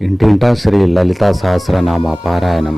ఇంటింటా శ్రీ లలితా సహస్రనామ పారాయణం.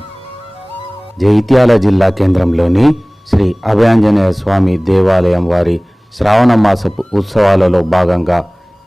జైత్యాల జిల్లా కేంద్రంలోని శ్రీ అభయాంజనేయ స్వామి దేవాలయం వారి శ్రావణ మాసపు ఉత్సవాలలో భాగంగా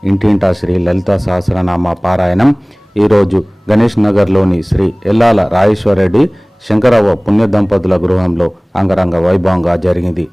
ఇంటింటా శ్రీ లలితా సహస్రనామ పారాయణం ఈరోజు గణేష్ నగర్లోని శ్రీ ఎల్లాల రాజేశ్వరరెడ్డి శంకరవ్వ పుణ్య దంపతుల గృహంలో అంగరంగ వైభవంగా జరిగింది.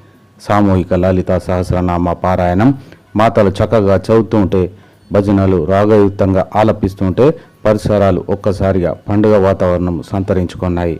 సామూహిక లలిత సహస్రనామ పారాయణం మాతలు చక్కగా చదువుతుంటే భజనలు రాగయుక్తంగా ఆలపిస్తుంటే పరిసరాలు ఒక్కసారిగా పండుగ వాతావరణం సంతరించుకున్నాయి.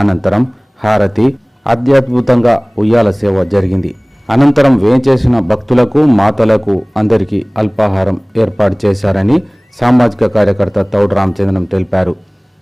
అనంతరం హారతి అత్యద్భుతంగా ఉయ్యాల సేవ జరిగింది. అనంతరం వేంచేసిన భక్తులకు మాతలకు అందరికీ అల్పాహారం ఏర్పాటు చేశారని సామాజిక కార్యకర్త తౌడు రామచంద్రం తెలిపారు.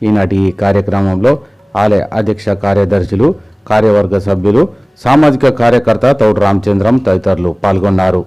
ఈనాటి ఈ కార్యక్రమంలో ఆలయ అధ్యక్ష కార్యదర్శులు కార్యవర్గ సభ్యులు సామాజిక కార్యకర్త తౌడు రామచంద్రం తదితరులు పాల్గొన్నారు.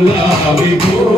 love, we go.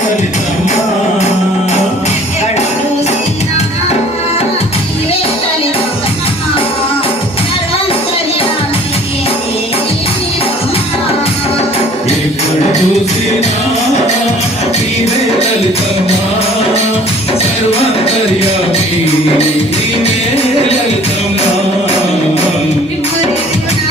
నీవే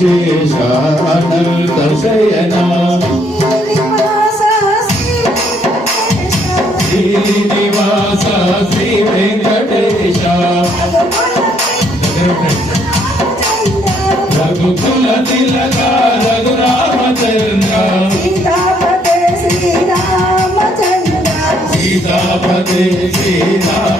విశేష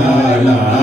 la la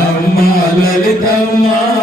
అమ్మ లలితమ్మా.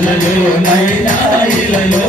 కలలో నైనా ఇలలో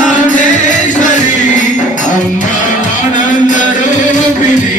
అఖిలాండేశ్వరి అమ్మ ఆనంద రూపిణి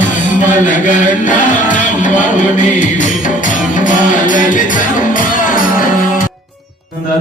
అమ్మలగన్న అమ్మవు నీవు.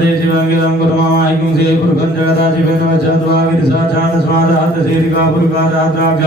దేశివంగిలం గురుమాయికం శ్రీ పురుఖం జగదాధిపేన వచాద్వాగిరి సాచాన స్మాదాత శీరికా పురుకారాద్రాక్ష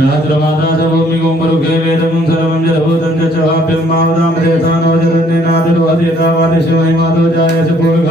రాత్రమాదాత భూమి గుమ్మరుఖే వేదం సర్వం జలభూతం చవాప్యం మావదాం దేశానోజరన్నేనాదులు అదేతావాది శివహిమాతో జాయస పూర్ఖ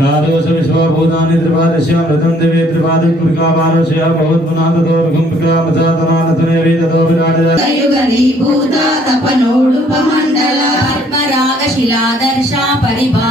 రాధోష విశ్వభూతాన్ని త్రిపాదశ్యం రతం దేవే త్రిపాది కృకా బారోషయ భగవద్గుణాతో గుంపికా మసాతనాథనే వేదతో విరాడ సయుగని భూత తపనోడు పమండల పద్మరాగ శిలాదర్శ పరిభా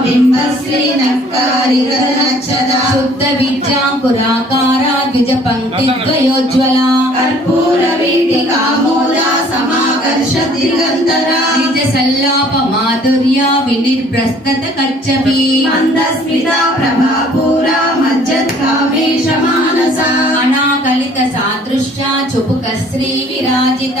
నక్కారి గదనచ్చద శుద్ధ విద్యాంకురాకార ద్విజ పంక్తి ద్వయోజ్వల కర్పూర వీటి కామోద సమాకర్ష దిగంతర నిజ సల్లాప మాధుర్య వినిర్భ్రస్తత కచ్చపి మందస్మిత ప్రభాపూర మజ్జత్ కామేశ మానస అనాకలిత సాదృశ్య చుపుక శ్రీ విరాజిత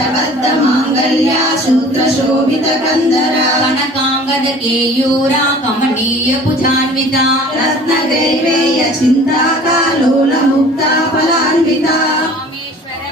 కామేశ బద్ధ మాంగళ్య శూద్ర శోభిత కందర కనకాంగద కేయూర కమనీయ భుజాన్విత రత్నగ్రైవేయ చింతాకాలోల ముక్త ఫలాన్విత రామేశ్వర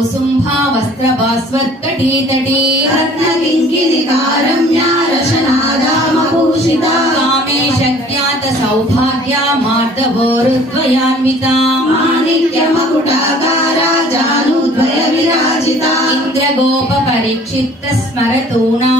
కౌసుంభ వస్త్ర భాస్వత్కటీతటీ రత్నకింకిని కారమ్య రశనాదామభూషిత కామే శక్త్యాత సౌభాగ్య మార్దవోరుద్వయాన్విత మాణిక్య మకుటాకార జానుద్వయ విరాజిత ఇంద్రగోప పరిక్షిప్త స్మరతూనా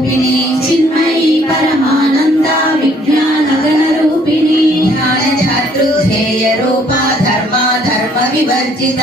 బ్రహ్మస్వరూపిణి చిన్మయీ పరమానంద విజ్ఞాన గణ రూపిణి జ్ఞాన ధ్యేయ రూప ధర్మ ధర్మ వివర్జిత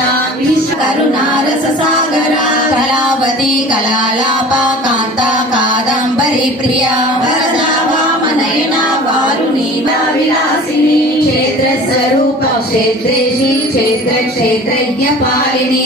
కరుణారస సాగర కళావతి కళాలాప కాంత కాదంబరి ప్రియ వరదా వామనయన వారుణి విలాసిని క్షేత్ర స్వరూప క్షేత్రేషి క్షేత్ర క్షేత్రజ్ఞ పాలిని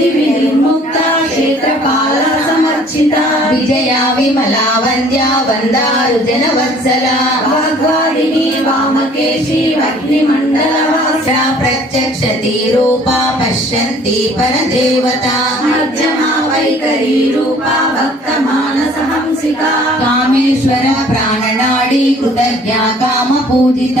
విమలా వంద్య వందారు జనవత్సల వాగ్వాదిని వామకేశి అగ్నిమండల వాస ప్రత్యక్షతి రూపా పశ్యంతి పరదేవత. మధ్యమా వైఖరి రూపా భక్త మానస హంసిక. కామేశ్వర ప్రాణనాడి కృతజ్ఞ కామ పూజిత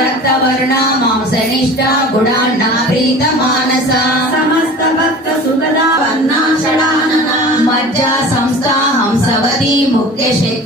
రక్తవర్ణ మాంసనిష్ట గుణాన్న ప్రీత మానస. సమస్త భక్త సుగద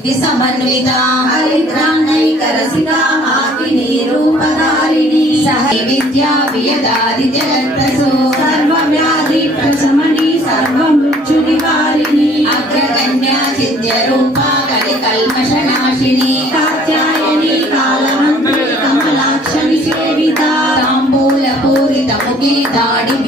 శక్తి సమన్విత. హరిద్రాన్నైక రసిక హాకిని రూపధారిణి సహ విద్యా వియదాది జగత్రసు సర్వవ్యాధి ప్రశమని సర్వమృత్యు నివారిణి అగ్రగణ్య సిద్ధ్య రూపా కలి కల్మషనాశిని కాత్యాయని కాలమంత్రి కమలాక్షని సేవిత. తాంబూల పూరిత ముఖి దాడి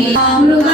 మృగ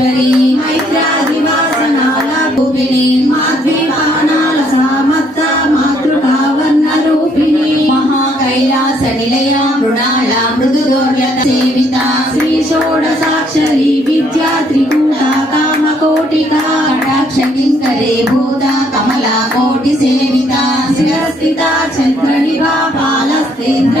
కోటి సేవిత శిరస్థిత చంద్రనిభా పాలస్తేంద్ర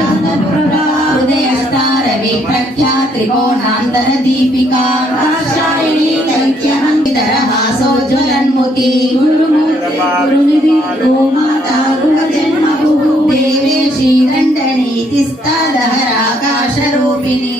హృదయస్తారవి ప్రఖ్యా త్రికోణాంతర దీపికా దాక్షాయణి దైత్యహంతర హాసోజ్వలన్ముఖి గురుమూర్తి గురునిధి గోమాత గుణజన్మభు దేవే శ్రీదండనీతిస్తాదహరాకాశ రూపిణి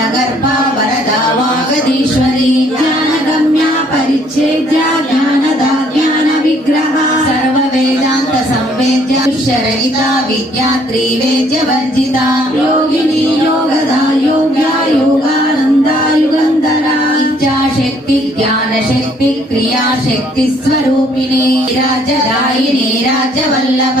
శరహిత విద్యా త్రివేద్య వర్జిత యోగిని యోగద యోగ్య యోగానంద యుగంధర ఇచ్ఛాశక్తి జ్ఞాన శక్తి క్రియా శక్తి స్వరూపిణి రాజదాయిని రాజవల్లభ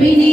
విని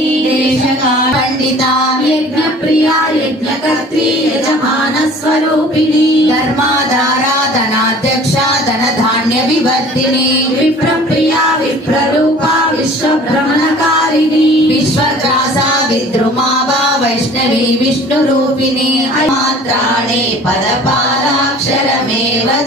विष्णुरूपिणे मात्राणि पदपादाक्षरमेव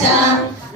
च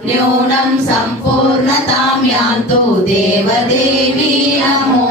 न्यूनं सम्पूर्णतां यान्तु देवदेवी नमो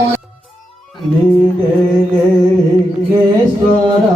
లింగేశ్వరా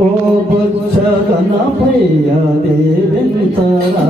ఓ బుద్ధ కనపయ్య దేవింతరా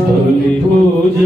తొలి పూజ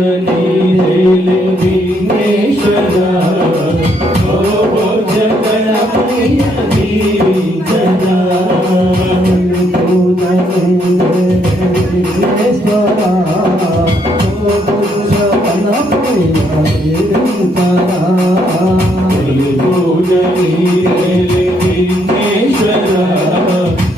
పూజని లింగేశ్వర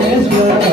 తీరదు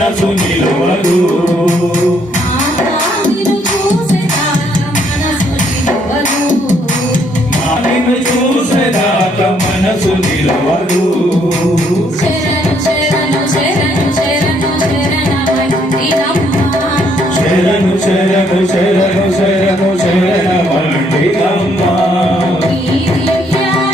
మనసు నిలవదు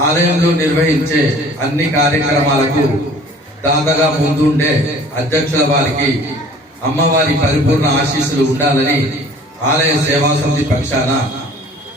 ఆలయంలో నిర్వహించే అన్ని కార్యక్రమాలకు దాదాగా ముందుండే అధ్యక్షుల వారికి అమ్మవారి పరిపూర్ణ ఆశీస్సులు ఉండాలని ఆలయ సేవా సమితి పక్షాన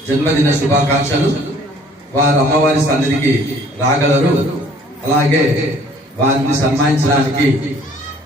జన్మదిన శుభాకాంక్షలు. వారు అమ్మవారి సన్నిధికి రాగలరు. అలాగే వారిని సన్మానించడానికి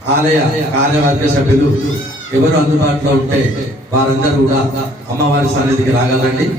ఆలయ కార్యవర్గ సభ్యులు ఎవరు అందుబాటులో ఉంటే వారందరూ కూడా అమ్మవారి సన్నిధికి రాగలండి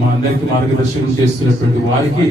మా అందరికి మార్గదర్శనం చేస్తున్నటువంటి వారికి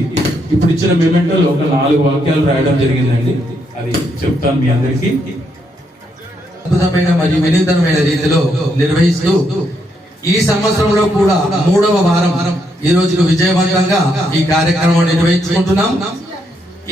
ఇప్పుడు ఇచ్చిన మెమెంటోలో ఒక నాలుగు వాక్యాలు రాయడం జరిగిందండి. అది చెప్తాను మీ అందరికి. అద్భుతమైన మరియు వినూతనమైన రీతిలో నిర్వహిస్తూ ఈ సంవత్సరంలో కూడా మూడవ వారం ఈ రోజు విజయవంతంగా ఈ కార్యక్రమం నిర్వహించుకుంటున్నాం.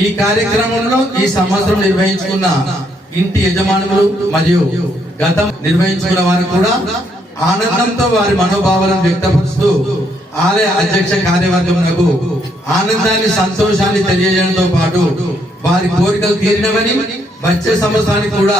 ఈ కార్యక్రమంలో ఈ సంవత్సరం నిర్వహించుకున్న ఇంటి యజమానులు మరియు గతం నిర్వహించుకున్న వారు కూడా ఆనందంతో వారి మనోభావాలను వ్యక్తపరుస్తూ ఆలయ అధ్యక్ష కార్యవర్గమునకు ఆనందాన్ని సంతోషాన్ని తెలియజేయడంతో పాటు వారి కోరికలు తీరినవని వచ్చే సంవత్సరానికి కూడా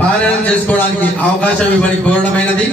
పారాయణం చేసుకోవడానికి అవకాశం ఇవ్వని కోరడమైనది.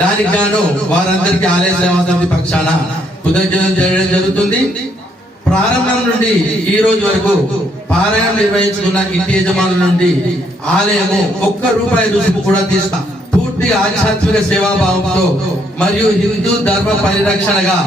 దానికి గాను వారందరికీ ఆలయ సేవా సమితి పక్షాన కృతజ్ఞతలు చేయడం జరుగుతుంది. ప్రారంభం నుండి ఈ రోజు వరకు పారాయణ నిర్వహించుకున్న ఇంటి యజమానుల నుండి ఆలయము ఒక్క రూపాయి రుసుము కూడా తీస్తాం. పూర్తి ఆధ్యాత్మిక సేవాభావంతో మరియు హిందూ ధర్మ పరిరక్షణగా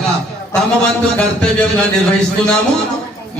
తమ వంతు కర్తవ్యంగా నిర్వహిస్తున్నాము.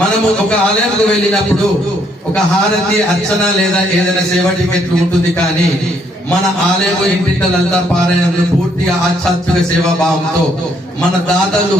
మనము ఒక ఆలయంకు వెళ్ళినప్పుడు ఒక హారతి అర్చన లేదా ఏదైనా సేవ టికెట్లు ఉంటుంది కానీ మన ఆలయం ఇంటింట లలిత పారాయణంలో పూర్తిగా ఆధ్యాత్మిక సేవా భావంతో మన దాతలు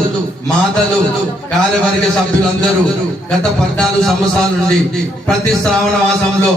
మాతలు కార్యవర్గ సభ్యులందరూ గత పద్నాలుగు సంవత్సరాల నుండి ప్రతి శ్రావణ మాసంలో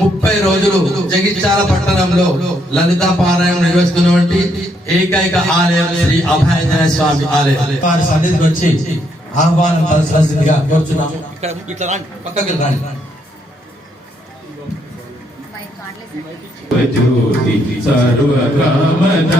ముప్పై రోజులు జగిత్యాల పట్టణంలో లలిత పారాయణం నిర్వహిస్తున్నటువంటి ఏకైక ఆలయం శ్రీ అభయాంజనేయ స్వామి ఆలయం. వారి సన్నిధికి వచ్చి ఆహ్వానం ఇక్కడ ఇట్లా రండి పక్కకి రండి. జ్యోతి సర్వకామద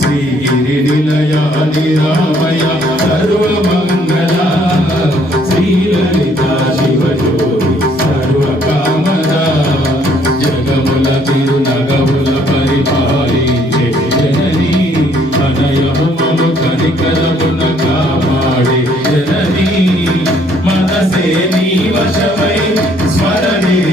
శ్రీగిరి నిలయ రామయ సర్వమంగళ.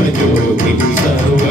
Mas eu, eu quem sabe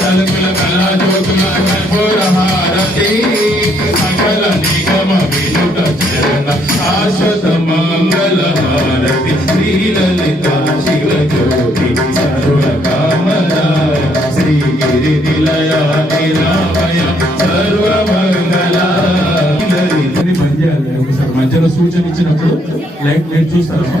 light మీరు చూస్తారా?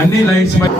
అన్ని లైట్స్ పై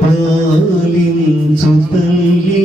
పాలించు తల్లి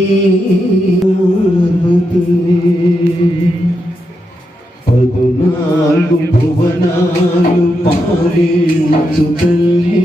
పదునాలుగు భువనాలు పాలించు తల్లి.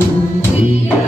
We